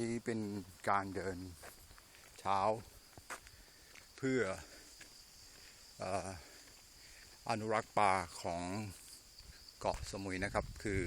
นี้เป็นการเดินเช้า เพื่อออนุรักษ์ป่าของเกาะสมุยนะครับ คือ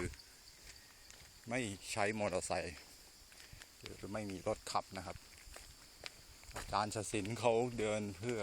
ไม่ใช้มอเตอร์ไซค์หรือไม่มีรถขับนะครับ อาจารย์ชศินเขาเดินเพื่อ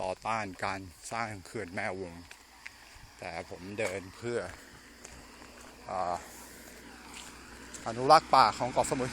ต่อต้านการสร้างเขื่อนแม่วง แต่ผมเดินเพื่อออนุรักษ์ป่าของเกาะสมุย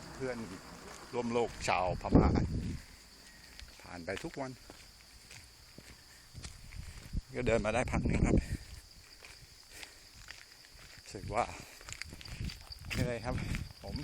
นั่นนะครับ เพื่อนร่วมโลกชาวพม่าผ่านไปทุกวัน ก็เดินมาได้พักหนึ่งครับรู้สึกว่าเหนื่อยครับ ผม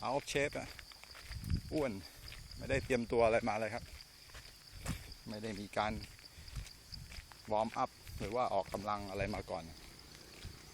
เอาเชฟอะอ้วนไม่ได้เตรียมตัวอะไรมาเลยครับ ไม่ได้มีการวอร์มอัพหรือว่าออกกำลังอะไรมาก่อน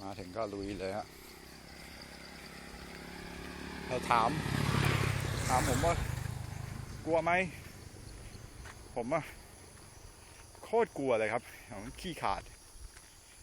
มาถึงก็ลุยเลยฮะ เราถาม ถามผมว่ากลัวไหม ผมอะโคตรกลัวเลยครับผมขี้ขาด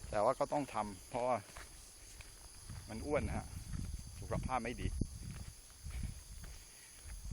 แต่ว่าก็ต้องทำเพราะว่ามันอ้วนฮะสุขภาพไม่ดี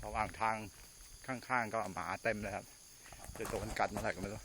ระหว่างทางข้างๆก็หมาเต็มเลยครับจะโดนกัดมื่อไหร่ก็ไม่รู้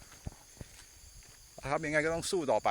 นะครับยังไงก็ต้องสู้ต่อไป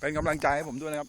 เป็นกำลังใจให้ผมด้วยนะครับ